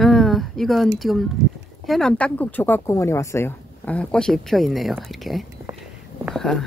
어, 이건 지금 해남 땅국 조각공원에 왔어요. 아, 꽃이 펴 있네요. 이렇게. 아,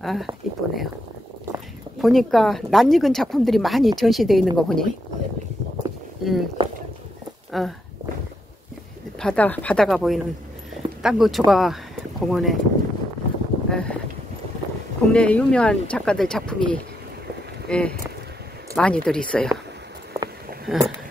아, 이쁘네요. 보니까 낯익은 작품들이 많이 전시되어 있는 거 보니. 음, 어, 바다, 바다가 보이는 땅국 조각공원에 에, 국내 유명한 작가들 작품이 예, 많이들 있어요. 어.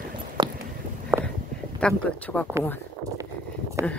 땅끝 조각공원. 어.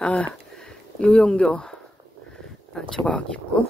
아, 유용교 아, 조각 있고.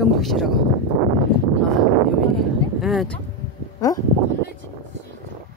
김병숙 씨라고. 아, 여기. 예. 네. 어? 어?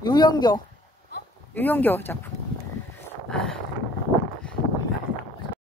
유영교. 어? 유영교 작품. 아.